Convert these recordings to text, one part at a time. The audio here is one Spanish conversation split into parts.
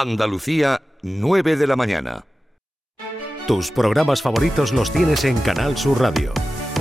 Andalucía, 9 de la mañana. Tus programas favoritos los tienes en Canal Sur Radio,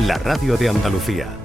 la radio de Andalucía.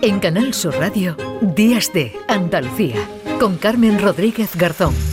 En Canal Sur Radio, Días de Andalucía, con Carmen Rodríguez Garzón.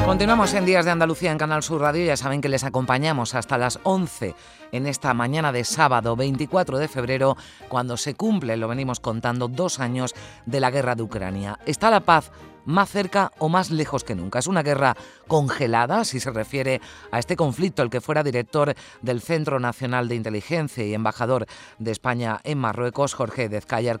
Continuamos en Días de Andalucía en Canal Sur Radio. Ya saben que les acompañamos hasta las 11 en esta mañana de sábado 24 de febrero, cuando se cumple, lo venimos contando, dos años de la guerra de Ucrania. ¿Está la paz más cerca o más lejos que nunca. Es una guerra congelada, si se refiere a este conflicto, el que fuera director del Centro Nacional de Inteligencia y embajador de España en Marruecos, Jorge Dezcayar,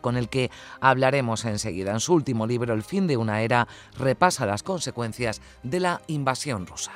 con el que hablaremos enseguida. En su último libro, El fin de una era, repasa las consecuencias de la invasión rusa.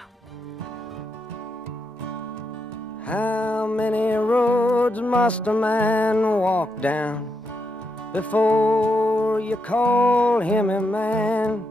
Before you call him a man.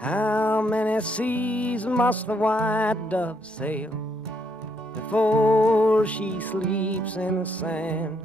How many seas must the white dove sail before she sleeps in the sand?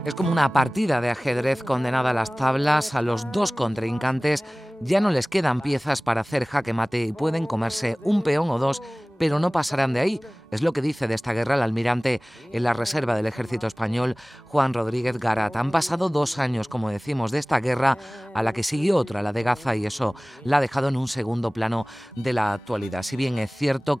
Es como una partida de ajedrez condenada a las tablas. A los dos contrincantes ya no les quedan piezas para hacer jaque mate y pueden comerse un peón o dos pero no pasarán de ahí. Es lo que dice de esta guerra el almirante en la reserva del ejército español, Juan Rodríguez Garat. Han pasado dos años, como decimos, de esta guerra a la que siguió otra, la de Gaza, y eso la ha dejado en un segundo plano de la actualidad. Si bien es cierto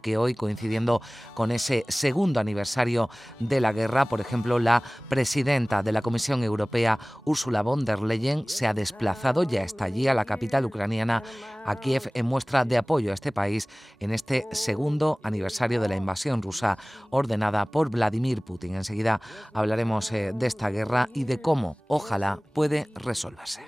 que hoy, coincidiendo con ese segundo aniversario de la guerra, por ejemplo, la presidenta de la Comisión Europea, Ursula von der Leyen, se ha desplazado, ya está allí, a la capital ucraniana, a Kiev, en muestra de apoyo a este país en este segundo aniversario de la invasión rusa ordenada por Vladimir Putin. Enseguida hablaremos eh, de esta guerra y de cómo, ojalá, puede resolverse.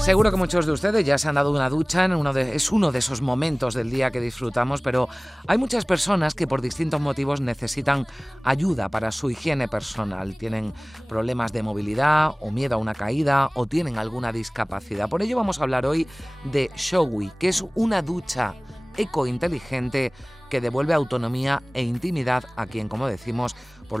Seguro que muchos de ustedes ya se han dado una ducha, en uno de, es uno de esos momentos del día que disfrutamos, pero hay muchas personas que por distintos motivos necesitan ayuda para su higiene personal. Tienen problemas de movilidad o miedo a una caída o tienen alguna discapacidad. Por ello vamos a hablar hoy de Showy, que es una ducha eco-inteligente que devuelve autonomía e intimidad a quien, como decimos, por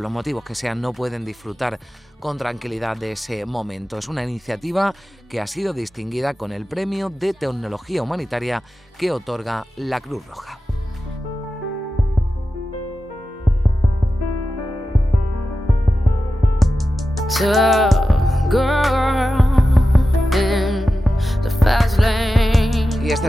los motivos que sean, no pueden disfrutar con tranquilidad de ese momento. Es una iniciativa que ha sido distinguida con el Premio de Tecnología Humanitaria que otorga la Cruz Roja.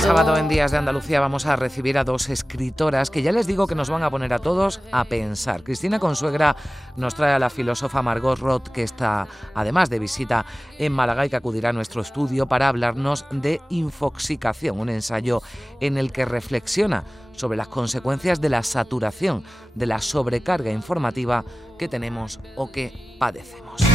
Este sábado en Días de Andalucía vamos a recibir a dos escritoras que ya les digo que nos van a poner a todos a pensar. Cristina Consuegra nos trae a la filósofa Margot Roth, que está además de visita en Málaga y que acudirá a nuestro estudio para hablarnos de infoxicación, un ensayo en el que reflexiona sobre las consecuencias de la saturación, de la sobrecarga informativa que tenemos o que padecemos.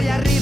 Y.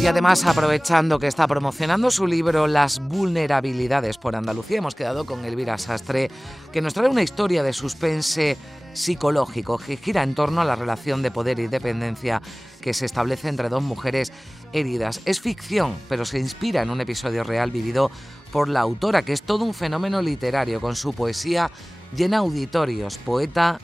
Y además, aprovechando que está promocionando su libro Las vulnerabilidades por Andalucía, hemos quedado con Elvira Sastre, que nos trae una historia de suspense psicológico que gira en torno a la relación de poder y dependencia que se establece entre dos mujeres heridas. Es ficción, pero se inspira en un episodio real vivido por la autora, que es todo un fenómeno literario, con su poesía llena auditorios, poeta,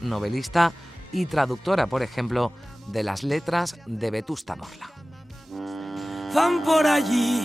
novelista y traductora, por ejemplo, de las letras de Vetusta Morla. Van por allí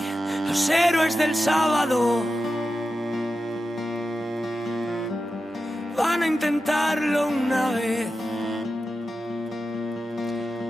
los héroes del sábado. Van a intentarlo una vez.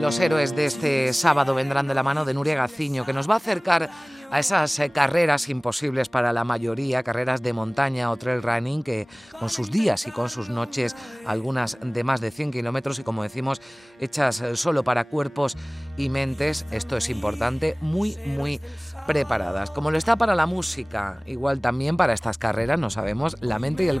Los héroes de este sábado vendrán de la mano de Nuria Gaciño, que nos va a acercar a esas eh, carreras imposibles para la mayoría, carreras de montaña o trail running, que con sus días y con sus noches, algunas de más de 100 kilómetros y como decimos, hechas eh, solo para cuerpos y mentes, esto es importante, muy, muy preparadas. Como lo está para la música, igual también para estas carreras, no sabemos, la mente y el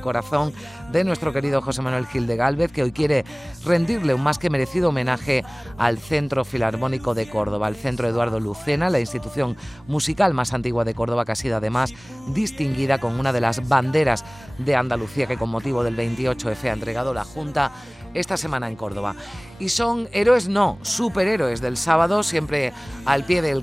corazón de nuestro querido José Manuel Gil de Galvez, que hoy quiere rendirle un más que merecido homenaje a al Centro Filarmónico de Córdoba, al Centro Eduardo Lucena, la institución musical más antigua de Córdoba, que ha sido además distinguida con una de las banderas de Andalucía que con motivo del 28F ha entregado la Junta esta semana en Córdoba. Y son héroes, no, superhéroes del sábado, siempre al pie del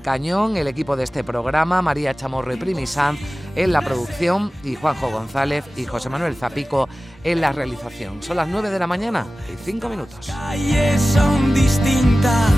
cañón, el equipo de este programa, María Chamorro y Primi en la producción y Juanjo González y José Manuel Zapico en la realización. Son las 9 de la mañana y 5 minutos. calles son distintas,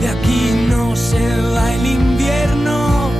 de aquí no se va el invierno.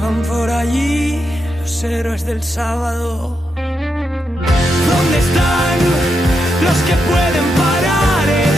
Van por allí los héroes del sábado. ¿Dónde están los que pueden parar el